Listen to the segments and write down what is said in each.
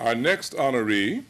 Our next honoree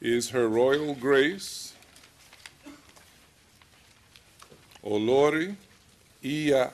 is Her Royal Grace Olori Iya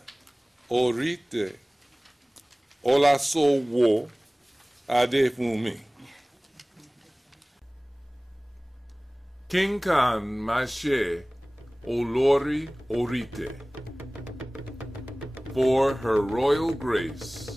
Orite Olasowo Adefunmi. King Khan Mashe Olori Orite for Her Royal Grace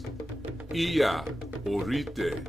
Iya Orite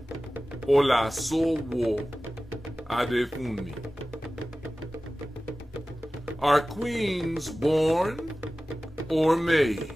ola Olasowo Adefunmi. Are queens born or made?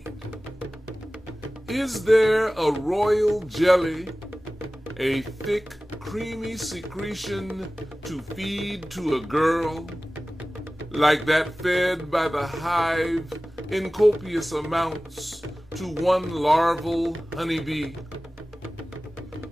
Is there a royal jelly, a thick, creamy secretion to feed to a girl, like that fed by the hive in copious amounts to one larval honeybee,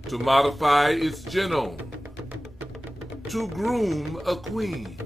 to modify its genome, to groom a queen?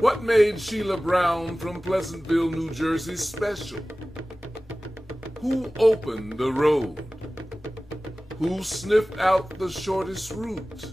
What made Sheila Brown from Pleasantville, New Jersey special? Who opened the road? Who sniffed out the shortest route?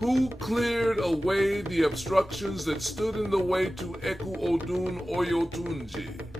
Who cleared away the obstructions that stood in the way to Eku Odun Oyotunji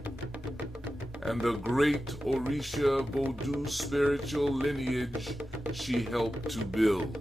and the great Orisha Vodou spiritual lineage she helped to build?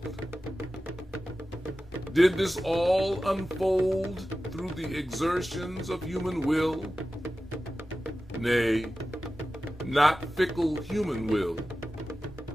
Did this all unfold through the exertions of human will? Nay, not fickle human will,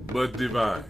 but divine.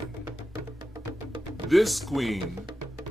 This queen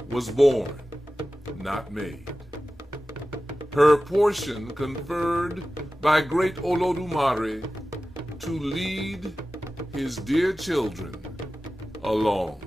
was born, not made. Her portion conferred by great Olodumare to lead his dear children along.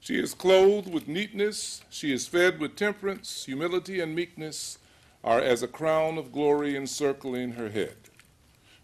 She is clothed with neatness, she is fed with temperance, humility, and meekness are as a crown of glory encircling her head.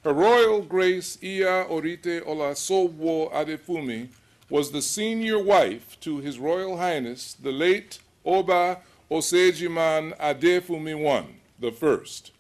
Her Royal Grace Iya Orite Olasowo Adefunmi was the senior wife to His Royal Highness the late Oba Oseijeman Adefunmi I, the first,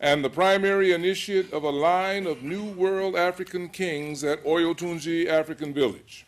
and the primary initiate of a line of New World African kings at Oyotunji African Village.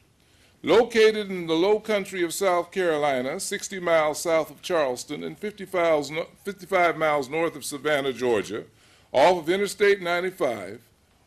Located in the low country of South Carolina, 60 miles south of Charleston and 55, 55 miles north of Savannah, Georgia, off of Interstate 95,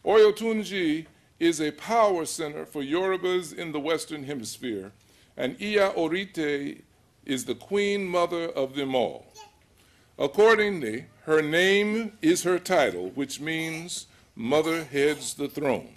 Oyotunji is a power center for Yorubas in the Western Hemisphere, and Iya Orite is the queen mother of them all. Accordingly, her name is her title, which means mother heads the throne.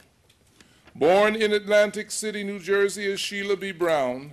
Born in Atlantic City, New Jersey as Sheila B. Brown,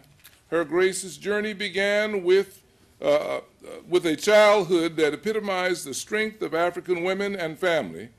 her Grace's journey began with, uh, uh, with a childhood that epitomized the strength of African women and family,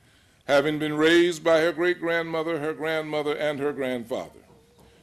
having been raised by her great-grandmother, her grandmother, and her grandfather.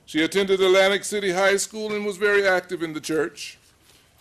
She attended Atlantic City High School and was very active in the church.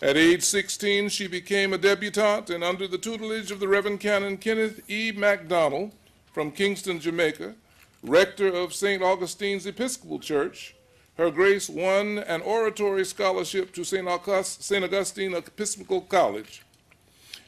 At age 16, she became a debutante, and under the tutelage of the Reverend Canon Kenneth E. MacDonald from Kingston, Jamaica, rector of St. Augustine's Episcopal Church, her grace won an oratory scholarship to St. Augustine Episcopal College.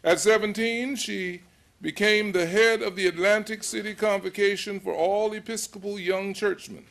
At 17, she became the head of the Atlantic City Convocation for all Episcopal young churchmen.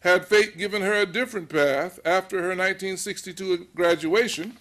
Had fate given her a different path after her 1962 graduation,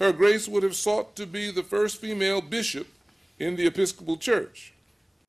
her grace would have sought to be the first female bishop in the Episcopal Church.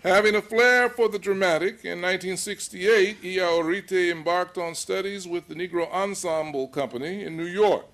Having a flair for the dramatic, in 1968, Iya Orite embarked on studies with the Negro Ensemble Company in New York.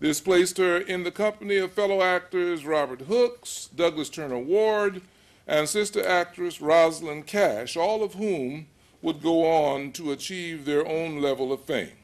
This placed her in the company of fellow actors Robert Hooks, Douglas Turner Ward, and sister actress Rosalind Cash, all of whom would go on to achieve their own level of fame.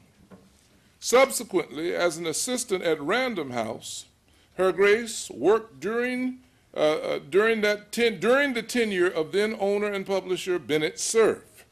Subsequently, as an assistant at Random House, Her Grace worked during uh, uh, during, that ten, during the tenure of then owner and publisher Bennett Cerf.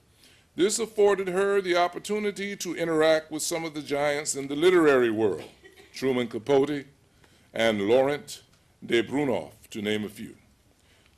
This afforded her the opportunity to interact with some of the giants in the literary world, Truman Capote and Laurent de Brunhoff, to name a few.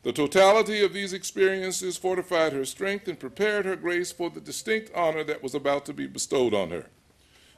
The totality of these experiences fortified her strength and prepared her grace for the distinct honor that was about to be bestowed on her.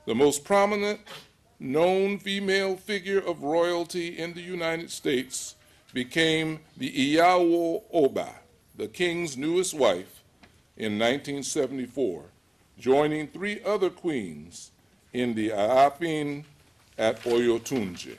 The most prominent known female figure of royalty in the United States became the Iyawo Oba, the king's newest wife, in 1974, joining three other queens in the Aafin at Oyotunji.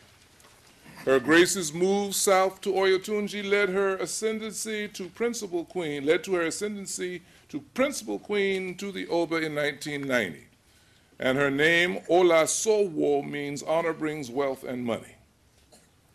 Her Grace's move south to Oyotunji led her ascendancy to principal queen, led to her ascendancy to principal queen to the Oba in 1990. And her name, Ola Sowo, means honor brings wealth and money.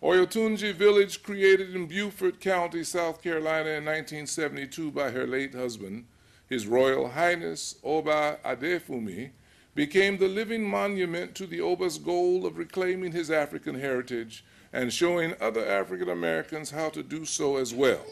Oyotunji village, created in Beaufort County, South Carolina in 1972 by her late husband, His Royal Highness Oba Adefunmi, became the living monument to the Oba's goal of reclaiming his African heritage and showing other African Americans how to do so as well.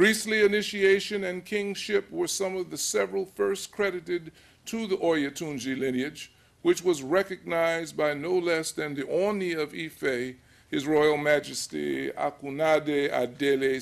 Priestly initiation and kingship were some of the several first credited to the Oyotunji lineage, which was recognized by no less than the Oni of Ife, His Royal Majesty Okunade Adele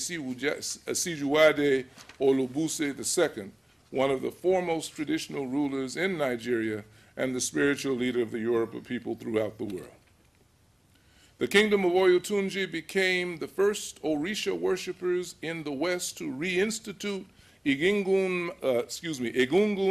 Sijuwade Olubuse II, one of the foremost traditional rulers in Nigeria and the spiritual leader of the Yoruba people throughout the world. The kingdom of Oyotunji became the first Orisha worshippers in the West to reinstitute Egungun, uh, excuse me,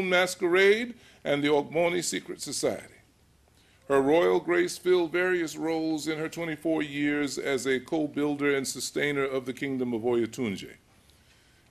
masquerade and the Ogboni secret society. Her royal grace filled various roles in her 24 years as a co-builder and sustainer of the kingdom of Oyotunji.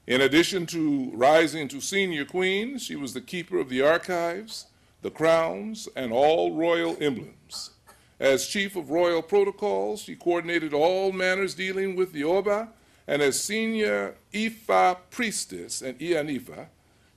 In addition to rising to senior queen, she was the keeper of the archives, the crowns, and all royal emblems. As chief of royal protocols, she coordinated all matters dealing with the Oba, and as senior Ifa priestess and Iyanifa,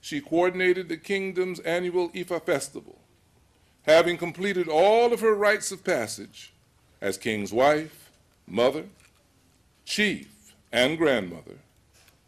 she coordinated the kingdom's annual Ifa festival. Having completed all of her rites of passage as king's wife, mother, chief, and grandmother,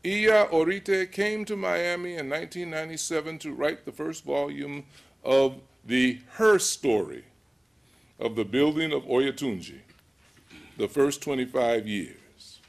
Iya Orite came to Miami in 1997 to write the first volume of the Her Story of the building of Oyotunji, the first 25 years.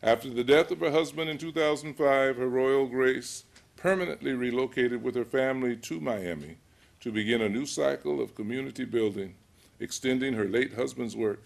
After the death of her husband in 2005, Her Royal Grace permanently relocated with her family to Miami to begin a new cycle of community building, extending her late husband's work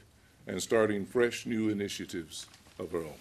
and starting fresh new initiatives of her own.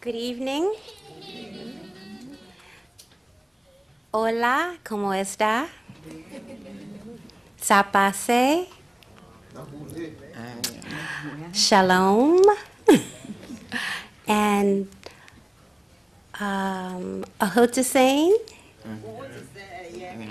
Good evening. Hola, ¿cómo está? Sapase. Shalom. and um, Ahutasain.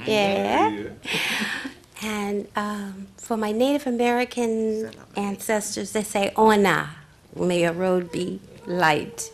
Yeah. And um, for my Native American ancestors, they say Ona. May your road be light.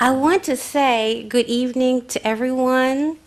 I want to say good evening to everyone.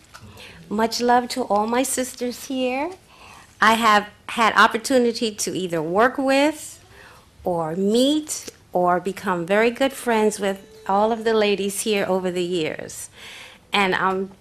Much love to all my sisters here. I have had opportunity to either work with or meet or become very good friends with all of the ladies here over the years. And I'm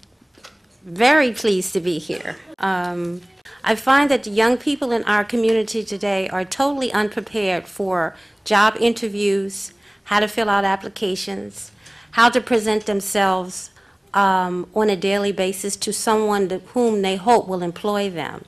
very pleased to be here. Um, I find that the young people in our community today are totally unprepared for job interviews, how to fill out applications, how to present themselves um, on a daily basis to someone to whom they hope will employ them.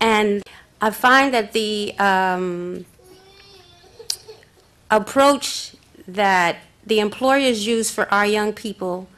And I find that the um, approach that the employers use for our young people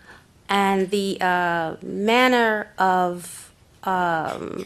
and the uh, manner of um,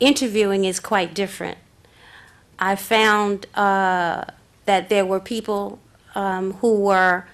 interviewing is quite different. I found uh, that there were people um, who were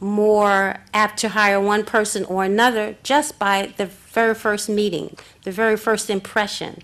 more apt to hire one person or another just by the very first meeting, the very first impression.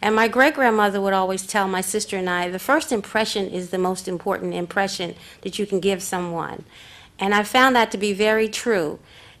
And my great grandmother would always tell my sister and I the first impression is the most important impression that you can give someone. And I found that to be very true.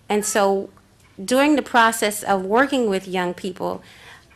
And so during the process of working with young people,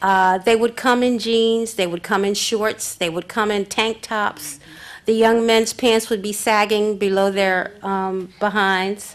uh, they would come in jeans, they would come in shorts, they would come in tank tops. The young men's pants would be sagging below their um, behinds.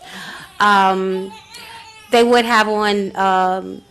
Um, they would have on um,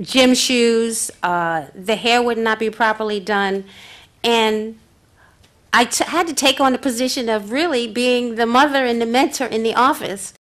gym shoes. Uh, the hair would not be properly done. And I had to take on the position of really being the mother and the mentor in the office